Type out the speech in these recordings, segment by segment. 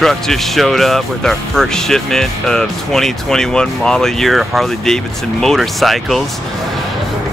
truck just showed up with our first shipment of 2021 model year Harley Davidson motorcycles.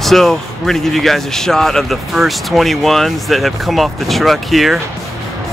So we're gonna give you guys a shot of the first 21s that have come off the truck here.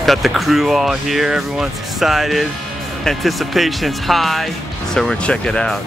Got the crew all here, everyone's excited. Anticipation's high, so we're gonna check it out.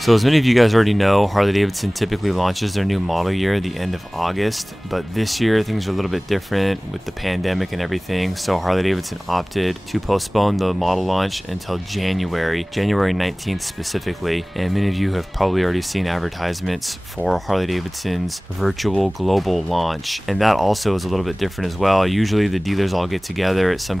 So as many of you guys already know, Harley Davidson typically launches their new model year the end of August, but this year things are a little bit different with the pandemic and everything, so Harley Davidson opted to postpone the model launch until January, January 19th specifically, and many of you have probably already seen advertisements for Harley Davidson's virtual global launch, and that also is a little bit different as well. Usually the dealers all get together at some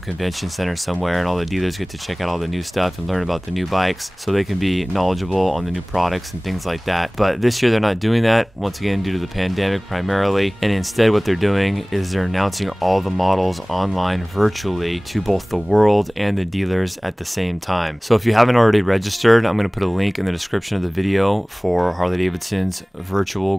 convention center somewhere and all the dealers get to check out all the new stuff and learn about the new bikes so they can be knowledgeable on the new products and things like that. But this year they're not doing that, once again, due to the pandemic primarily. And instead, what they're doing is they're announcing all the models online virtually to both the world and the dealers at the same time. So if you haven't already registered, I'm going to put a link in the description of the video for Harley Davidson's virtual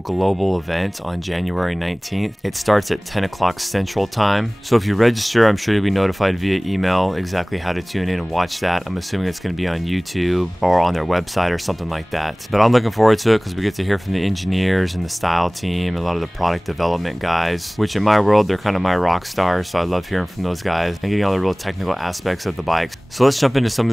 global event on January 19th. It starts at 10 o'clock Central Time. So if you register, I'm sure you'll be notified via email exactly how to tune in and watch that. I'm assuming it's going to be on YouTube or on their website or something like that that. But I'm looking forward to it because we get to hear from the engineers and the style team, a lot of the product development guys, which in my world, they're kind of my rock stars. So I love hearing from those guys and getting all the real technical aspects of the bikes. So let's jump into some of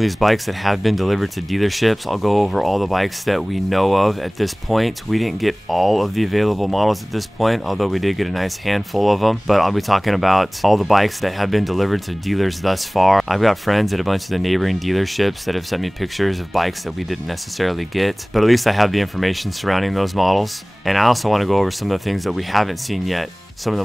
these bikes that have been delivered to dealerships. I'll go over all the bikes that we know of at this point. We didn't get all of the available models at this point, although we did get a nice handful of them. But I'll be talking about all the bikes that have been delivered to dealers thus far. I've got friends at a bunch of the neighboring dealerships that have sent me pictures of bikes that we didn't necessarily get but at least I have the information surrounding those models. And I also want to go over some of the things that we haven't seen yet. Some of the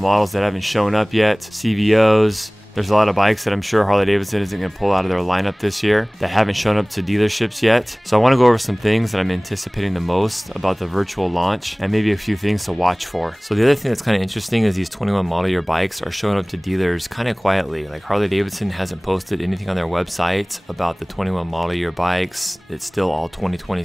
models that haven't shown up yet, CVOs, there's a lot of bikes that I'm sure Harley Davidson isn't going to pull out of their lineup this year that haven't shown up to dealerships yet. So I want to go over some things that I'm anticipating the most about the virtual launch and maybe a few things to watch for. So the other thing that's kind of interesting is these 21 model year bikes are showing up to dealers kind of quietly. Like Harley Davidson hasn't posted anything on their website about the 21 model year bikes. It's still all 2020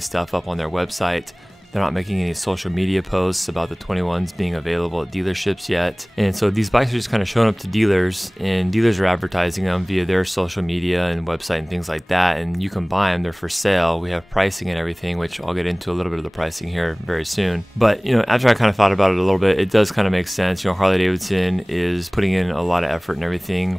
stuff up on their website. They're not making any social media posts about the 21s being available at dealerships yet. And so these bikes are just kind of showing up to dealers, and dealers are advertising them via their social media and website and things like that. And you can buy them, they're for sale. We have pricing and everything, which I'll get into a little bit of the pricing here very soon. But, you know, after I kind of thought about it a little bit, it does kind of make sense. You know, Harley Davidson is putting in a lot of effort and everything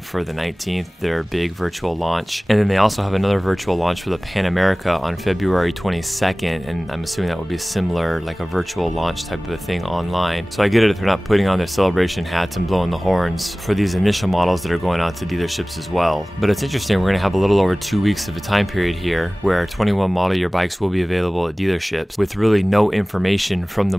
for the 19th, their big virtual launch. And then they also have another virtual launch for the Pan America on February 22nd. And I'm assuming that will be similar similar, like a virtual launch type of a thing online. So I get it if they're not putting on their celebration hats and blowing the horns for these initial models that are going out to dealerships as well. But it's interesting, we're going to have a little over two weeks of a time period here where 21 model year bikes will be available at dealerships with really no information from the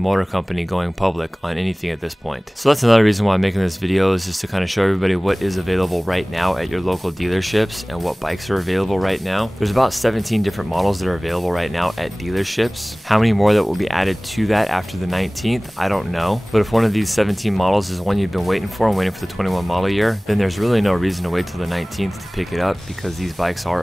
motor company going public on anything at this point. So that's another reason why I'm making this video is just to kind of show everybody what is available right now at your local dealerships and what bikes are available right now. There's about 17 different models that are available right now at dealerships. How many more that will be added to that after the 19th, I don't know. But if one of these 17 models is one you've been waiting for and waiting for the 21 model year, then there's really no reason to wait till the 19th to pick it up because these bikes are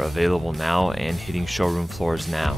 available now and hitting showroom floors now.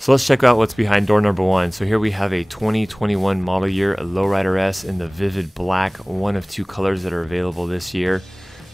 So let's check out what's behind door number one. So here we have a 2021 model year, a Lowrider S in the vivid black, one of two colors that are available this year.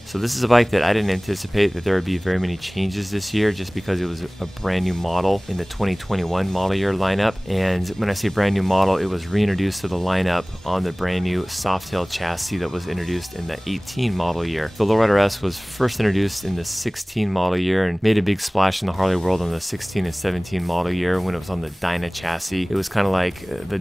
So this is a bike that I didn't anticipate that there would be very many changes this year just because it was a brand new model in the 2021 model year lineup. And when I say brand new model, it was reintroduced to the lineup on the brand new Softail chassis that was introduced in the 18 model year. The Lowrider S was first introduced in the 16 model year and made a big splash in the Harley world on the 16 and 17 model year when it was on the Dyna chassis. It was kind of like uh, the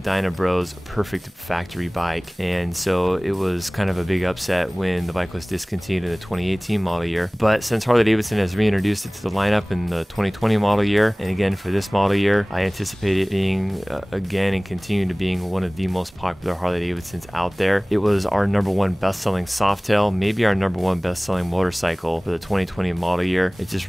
Dyna Bros perfect factory bike. And so it was kind of a big upset when the bike was discontinued in the 2018 model year. But since Harley Davidson has reintroduced it to the lineup in the 2020 model year, and again for this model year, I anticipate it being uh, again and continuing to being one of the most popular Harley Davidsons out there. It was our number one best-selling Softail, maybe our number one best-selling motorcycle for the 2020 model year. It just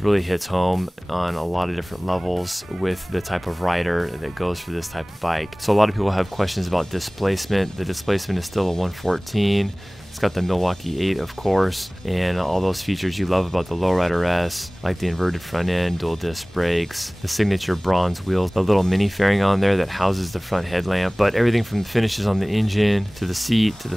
really hits home on a lot of different levels with the type of rider that goes for this type of bike. So a lot of people have questions about displacement. The displacement is still a 114. It's got the Milwaukee 8, of course, and all those features you love about the Lowrider S, like the inverted front end, dual disc brakes, the signature bronze wheels, the little mini fairing on there that houses the front headlamp, but everything from the finishes on the engine, to the seat, to the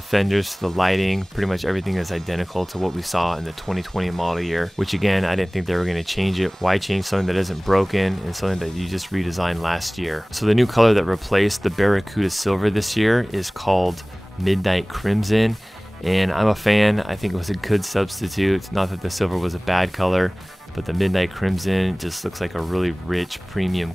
fenders, to the lighting, pretty much everything is identical to what we saw in the 2020 model year, which again, I didn't think they were going to change it. Why change something that isn't broken and something that you just redesigned last year? So the new color that replaced the Barracuda Silver this year is called Midnight Crimson and I'm a fan. I think it was a good substitute. Not that the silver was a bad color, but the Midnight Crimson just looks like a really rich premium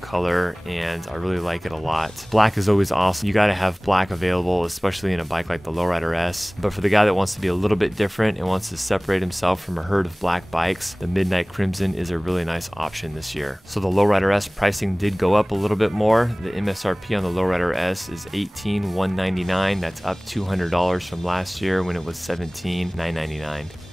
color and I really like it a lot. Black is always awesome. You gotta have black available, especially in a bike like the Lowrider S. But for the guy that wants to be a little bit different and wants to separate himself from a herd of black bikes, the Midnight Crimson is a really nice option this year. So the Lowrider S pricing did go up a little bit more. The MSRP on the Lowrider S is 18,199. That's up $200 from last year when it was $17,999.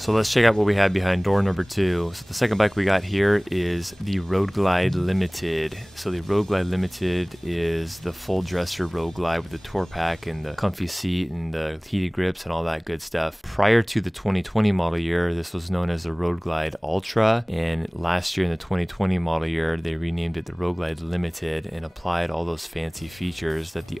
So let's check out what we have behind door number two. So the second bike we got here is the Road Glide Limited. So the Road Glide Limited is the full dresser Road Glide with the tour pack and the comfy seat and the heated grips and all that good stuff. Prior to the 2020 model year, this was known as the Road Glide Ultra. And last year in the 2020 model year, they renamed it the Road Glide Limited and applied all those fancy features that the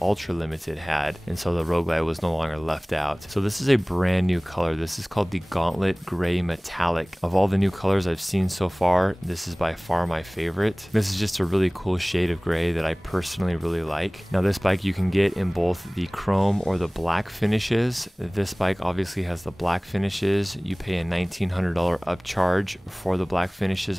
Ultra Limited had. And so the Road Glide was no longer left out. So this is a brand new color. This is called the Gauntlet Gauntlet Gray Metallic. Of all the new colors I've seen so far, this is by far my favorite. This is just a really cool shade of gray that I personally really like. Now this bike you can get in both the chrome or the black finishes. This bike obviously has the black finishes. You pay a $1,900 upcharge for the black finishes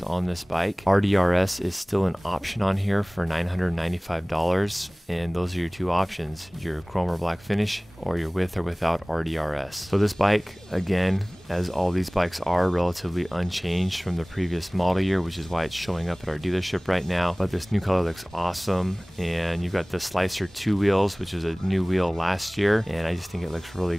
on this bike. RDRS is still an option on here for $995 and those are your two options, your chrome or black finish or your with or without RDRS. So this bike, again, as all these bikes are relatively unchanged from the previous model year, which is why it's showing up at our dealership right now. But this new color looks awesome. And you've got the Slicer two wheels, which is a new wheel last year. And I just think it looks really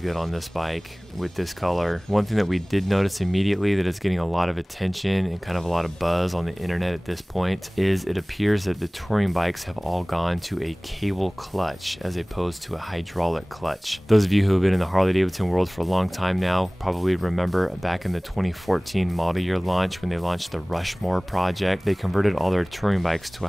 good on this bike with this color. One thing that we did notice immediately that is getting a lot of attention and kind of a lot of buzz on the internet at this point is it appears that the touring bikes have all gone to a cable clutch as opposed to a hydraulic clutch. Those of you who have been in the Harley Davidson world for a long time now probably remember back in the 2014 model year launch when they launched the Rushmore project, they converted all their touring bikes to a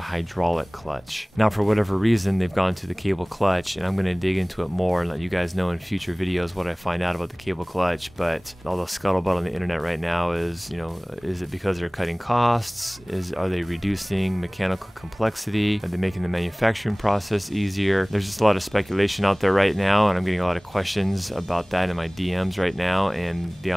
hydraulic clutch. Now for whatever reason they've gone to the cable clutch and I'm going to dig into it more and let you guys know in future videos what I find out about the cable clutch but all the scuttlebutt on the internet right now is you know is it because they're cutting costs? Is are they reducing mechanical complexity? Are they making the manufacturing process easier? There's just a lot of speculation out there right now and I'm getting a lot of questions about that in my DMs right now and the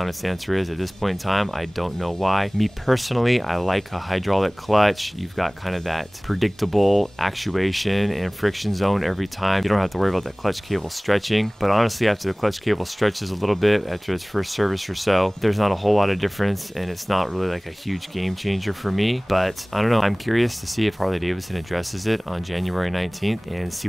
honest answer is at this point in time I don't know why me personally I like a hydraulic clutch you've got kind of that predictable actuation and friction zone every time you don't have to worry about that clutch cable stretching but honestly after the clutch cable stretches a little bit after its first service or so. There's not a whole lot of difference and it's not really like a huge game changer for me, but I don't know. I'm curious to see if Harley Davidson addresses it on January 19th and see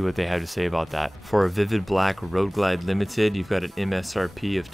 what they have to say about that. For a Vivid Black Road Glide Limited, you've got an MSRP of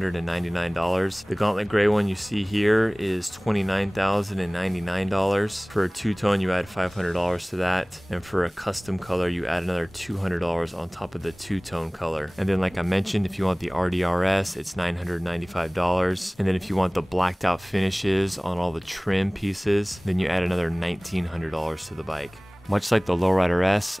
$28,499. The Gauntlet Gray one you see here is $29,099. For a two-tone, you add $500 to that. And for a custom color, you add another $200 on top of the two-tone color. And then like I mentioned, if you want the RDRS, it's $995. And then if you want the blacked out finishes on all the trim pieces, then you add another $1,900 to the bike. Much like the Lowrider S,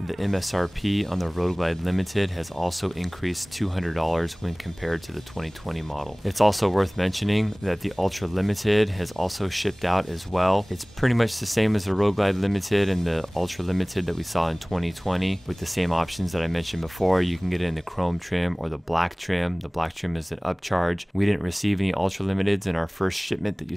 the MSRP on the Road Glide Limited has also increased $200 when compared to the 2020 model. It's also worth mentioning that the Ultra Limited has also shipped out as well. It's pretty much the same as the Road Glide Limited and the Ultra Limited that we saw in 2020 with the same options that I mentioned before. You can get it in the chrome trim or the black trim. The black trim is an upcharge. We didn't receive any Ultra Limiteds in our first shipment that you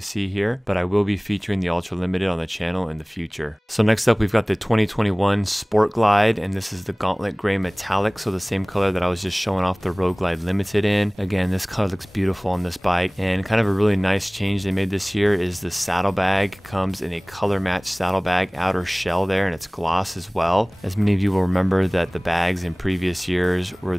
see here, but I will be featuring the Ultra Limited on the channel in the future. So next up we've got the 2021 Sport Glide, and this is the Gauntlet Gray Metallic, so the same color that I was just showing off the Road Glide Limited in. Again, this color looks beautiful on this bike, and kind of a really nice change they made this year is the saddlebag comes in a color match saddlebag outer shell there, and it's gloss as well. As many of you will remember that the bags in previous years were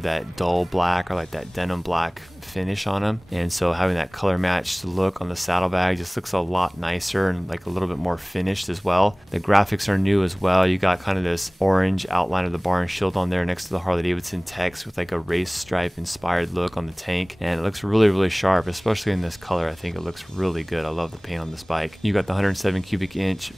that dull black or like that denim black finish on them. And so having that color matched look on the saddlebag just looks a lot nicer and like a little bit more finished as well. The graphics are new as well. You got kind of this orange outline of the bar and shield on there next to the Harley Davidson text with like a race stripe inspired look on the tank. And it looks really, really sharp, especially in this color. I think it looks really good. I love the paint on this bike. You got the 107 cubic inch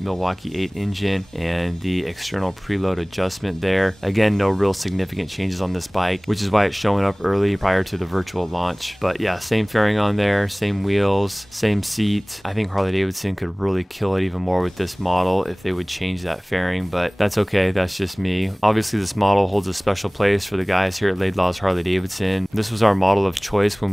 Milwaukee 8 engine and the external preload adjustment there. Again, no real significant changes on this bike, which is why it's showing up early prior to the virtual launch. But yeah, same fairing on there, same wheels, same seat. I think Harley Davidson could really kill it even more with this model if they would change that fairing, but that's okay. That's just me. Obviously, this model holds a special place for the guys here at Laidlaw's Harley Davidson. This was our model of choice when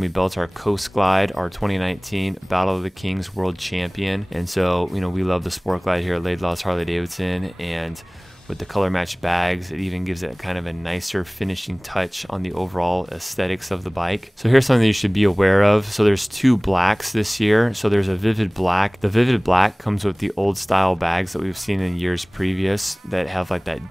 we built our Coast Glide, our 2019 Battle of the Kings World Champion. And so, you know, we love the Sport Glide here at Laidlaw's Harley Davidson and with the color match bags. It even gives it kind of a nicer finishing touch on the overall aesthetics of the bike. So here's something you should be aware of. So there's two blacks this year. So there's a vivid black. The vivid black comes with the old style bags that we've seen in years previous that have like that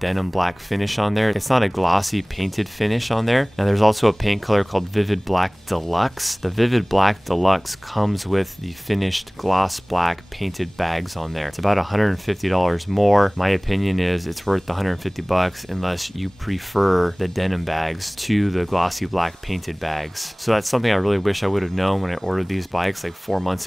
denim black finish on there. It's not a glossy painted finish on there. Now there's also a paint color called Vivid Black Deluxe. The Vivid Black Deluxe comes with the finished gloss black painted bags on there. It's about $150 more. My opinion is it's worth the 150 bucks unless you prefer the denim bags to the glossy black painted bags. So that's something I really wish I would have known when I ordered these bikes like four months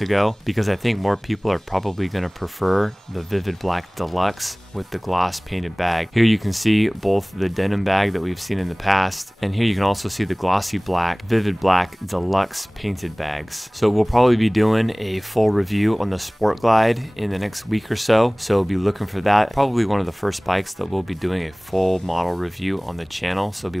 ago because I think more people are probably going to prefer the Vivid Black Deluxe with the gloss painted bag. Here you can see both the denim bag that we've seen in the past, and here you can also see the glossy black, vivid black deluxe painted bags. So we'll probably be doing a full review on the Sport Glide in the next week or so. So be looking for that. Probably one of the first bikes that we'll be doing a full model review on the channel. So be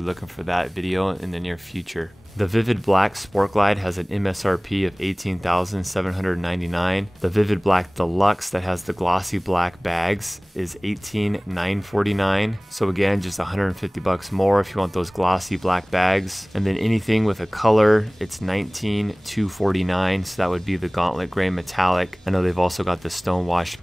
looking for that video in the near future. The Vivid Black Sport Glide has an MSRP of 18,799. The Vivid Black Deluxe that has the glossy black bags is 18,949. So again, just 150 bucks more if you want those glossy black bags. And then anything with a color, it's 19,249. So that would be the Gauntlet Gray Metallic. I know they've also got the Stone Washed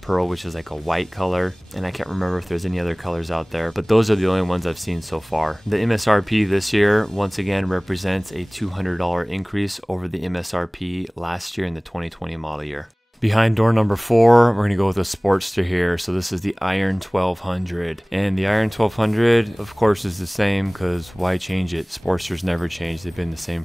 Pearl, which is like a white color. And I can't remember if there's any other colors out there, but those are the only ones I've seen so far. The MSRP this year, once again, represents a $200 increase over the MSRP last year in the 2020 model year. Behind door number four, we're going to go with a Sportster here. So this is the Iron 1200. And the Iron 1200, of course, is the same because why change it? Sportsters never change. They've been the same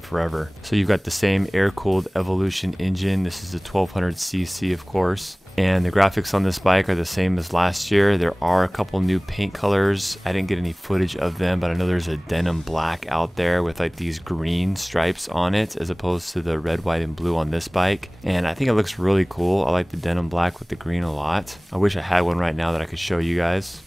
forever. So you've got the same air-cooled Evolution engine. This is the 1200cc, of course and the graphics on this bike are the same as last year. There are a couple new paint colors. I didn't get any footage of them, but I know there's a denim black out there with like these green stripes on it as opposed to the red, white, and blue on this bike. And I think it looks really cool. I like the denim black with the green a lot. I wish I had one right now that I could show you guys.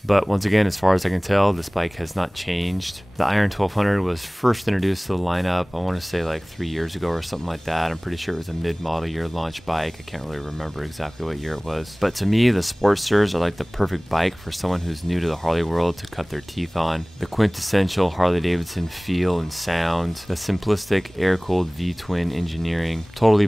But once again, as far as I can tell, this bike has not changed. The Iron 1200 was first introduced to the lineup, I want to say like three years ago or something like that. I'm pretty sure it was a mid-model year launch bike. I can't really remember exactly what year it was. But to me, the Sportsters are like the perfect bike for someone who's new to the Harley world to cut their teeth on. The quintessential Harley Davidson feel and sound, the simplistic air-cooled V-twin engineering, totally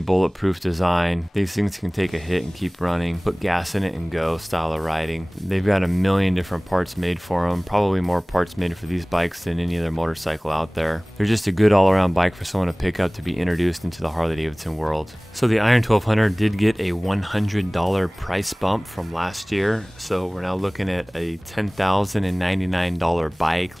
bulletproof design. These things can take a hit and keep running, put gas in it and go style of riding. They've got a million different parts made for them, probably more parts made for these bikes than any other motorcycle out there. They're just a good all-around bike for someone to pick up to be introduced into the Harley Davidson world. So the Iron 1200 did get a $100 price bump from last year. So we're now looking at a $10,099 bike.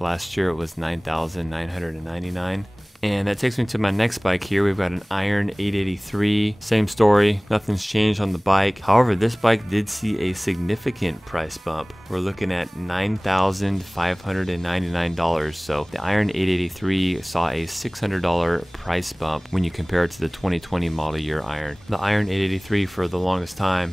Last year it was $9,999. And that takes me to my next bike here. We've got an Iron 883. Same story, nothing's changed on the bike. However, this bike did see a significant price bump. We're looking at $9,599. So the Iron 883 saw a $600 price bump when you compare it to the 2020 model year Iron. The Iron 883 for the longest time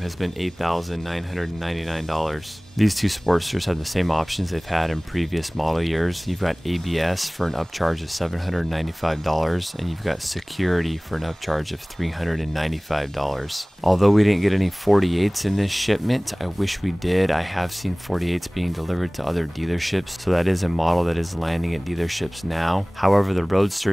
has been $8,999. These two Sportsters have the same options they've had in previous model years. You've got ABS for an upcharge of $795 and you've got security for an upcharge of $395. Although we didn't get any 48s in this shipment, I wish we did. I have seen 48s being delivered to other dealerships, so that is a model that is landing at dealerships now. However, the Roadster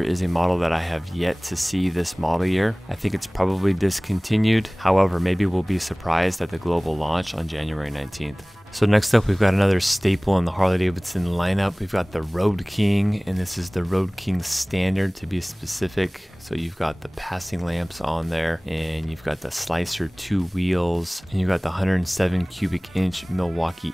is a model that I have yet to see this model year. I think it's probably discontinued. However, maybe we'll be surprised at the global launch on January 19th. So next up, we've got another staple in the Harley-Davidson lineup. We've got the Road King, and this is the Road King Standard to be specific. So you've got the passing lamps on there, and you've got the Slicer two wheels, and you've got the 107 cubic inch Milwaukee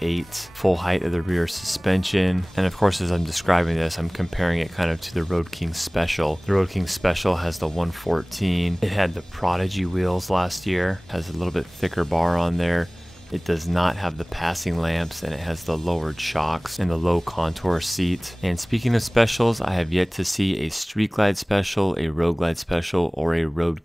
8 full height of the rear suspension. And of course, as I'm describing this, I'm comparing it kind of to the Road King Special. The Road King Special has the 114. It had the Prodigy wheels last year, has a little bit thicker bar on there. It does not have the passing lamps and it has the lowered shocks and the low contour seat. And speaking of specials, I have yet to see a Street Glide special, a Road Glide special, or a Road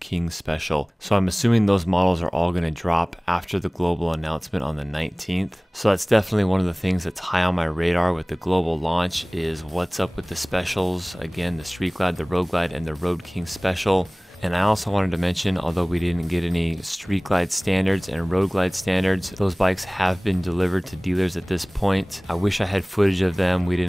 King special. So I'm assuming those models are all going to drop after the global announcement on the 19th. So that's definitely one of the things that's high on my radar with the global launch is what's up with the specials. Again, the Street Glide, the Road Glide, and the Road King special. And I also wanted to mention, although we didn't get any Street Glide standards and Road Glide standards, those bikes have been delivered to dealers at this point. I wish I had footage of them. We did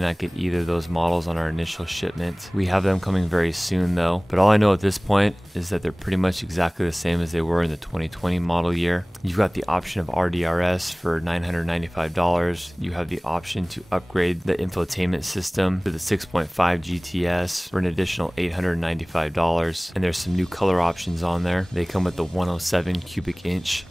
not get either of those models on our initial shipment. We have them coming very soon though. But all I know at this point is that they're pretty much exactly the same as they were in the 2020 model year. You've got the option of RDRS for $995. You have the option to upgrade the infotainment system to the 6.5 GTS for an additional $895. And there's some new color options on there. They come with the 107 cubic inch.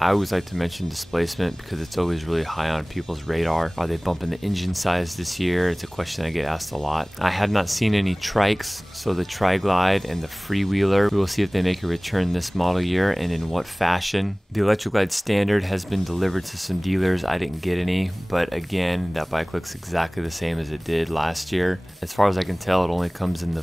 I always like to mention displacement because it's always really high on people's radar. Are they bumping the engine size this year? It's a question I get asked a lot. I have not seen any trikes, so the Tri-Glide and the Freewheeler, we will see if they make a return this model year and in what fashion. The Electric Glide Standard has been delivered to some dealers. I didn't get any, but again, that bike looks exactly the same as it did last year. As far as I can tell, it only comes in the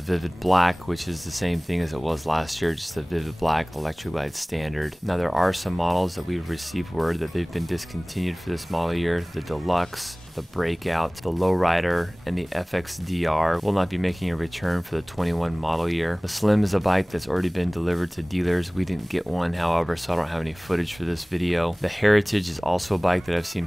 Vivid Black, which is the same thing as it was last year just the Vivid Black Electric Glide Standard. Now there are some models that we've received word that they've been discontinued for this model year. The Deluxe, the Breakout, the Lowrider, and the FXDR will not be making a return for the 21 model year. The Slim is a bike that's already been delivered to dealers. We didn't get one, however, so I don't have any footage for this video. The Heritage is also a bike that I've seen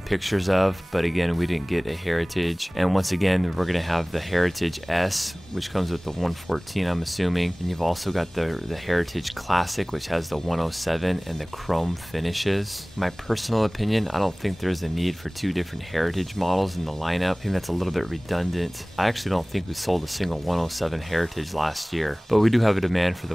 pictures of, but again, we didn't get a Heritage. And once again, we're to have the Heritage S, which comes with the 114, I'm assuming. And you've also got the, the Heritage Classic, which has the 107 and the chrome finishes. My personal opinion, I don't think there's a need for two different Heritage models in the lineup. I think that's a little bit redundant. I actually don't think we sold a single 107 Heritage last year, but we do have a demand for the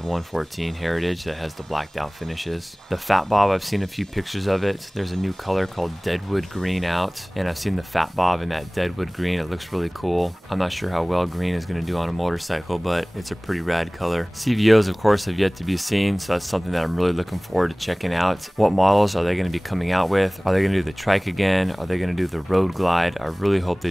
114 Heritage that has the blacked out finishes. The Fat Bob, I've seen a few pictures of it. There's a new color called Deadwood Green out, and I've seen the Fat Bob in that Deadwood Green. It looks really cool. I'm not sure how well green is going to do on a motorcycle, but it's a pretty rad color. CVOs, of course, have yet to be seen, so that's something that I'm really looking forward to checking out. What models are they going to be coming out with? Are they going to do the trike again? Are they going to do the road glide? I really hope they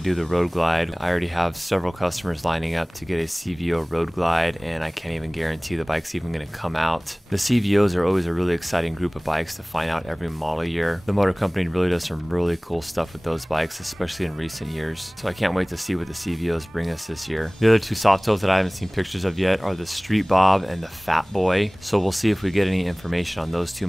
do the road glide. I already have several customers lining up to get a CVO road glide and I can't even guarantee the bike's even going to come out. The CVOs are always a really exciting group of bikes to find out every model year. The motor company really does some really cool stuff with those bikes, especially in recent years. So I can't wait to see what the CVOs bring us this year. The other two Softails that I haven't seen pictures of yet are the Street Bob and the Fat Boy. So we'll see if we get any information on those two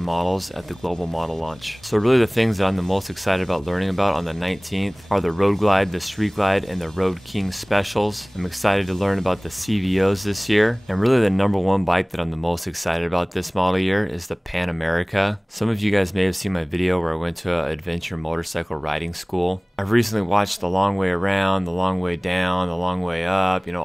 models at the global model launch. So really the things that I'm the most excited about learning about on the 19th are the Road Glide, the Street Glide, and the Road King specials. I'm excited to learn about the CVOs this year. And really the number one bike that I'm the most excited about this model year is the Pan America. Some of you guys may have seen my video where I went to an adventure motorcycle riding school. I've recently watched The Long Way Around, The Long Way Down, The Long Way Up, you know,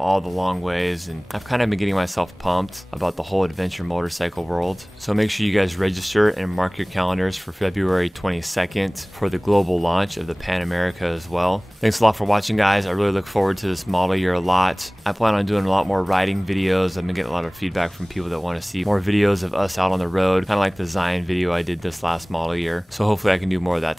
all the long ways, and I've kind of been getting myself pumped about the whole adventure motorcycle world. So make sure you guys register and mark your calendars for February 22nd for the global launch of the Pan America as well. Thanks a lot for watching, guys. I really look forward to this model year a lot. I plan on doing a lot more riding videos. I've been getting a lot of feedback from people that want to see more videos of us out on the road, kind of like the Zion video I did this last model year. So hopefully I can do more of that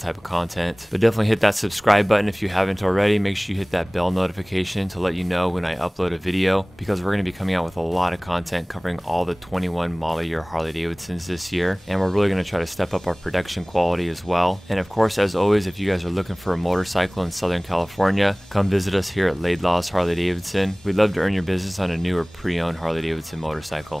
type of content. But definitely hit that subscribe button if you haven't already. Make sure you hit that bell notification to let you know when I upload a video because we're going to be coming out with a lot of content covering all the 21 model year Harley Davidsons this year. And we're really going to try to step up our production quality as well. And of course, as always, if you guys are looking for a motorcycle in Southern California, come visit us here at Laidlaw's Harley Davidson. We'd love to earn your business on a new or pre-owned Harley Davidson motorcycle.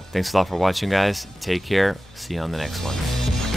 Thanks a lot for watching, guys. Take care. See you on the next one.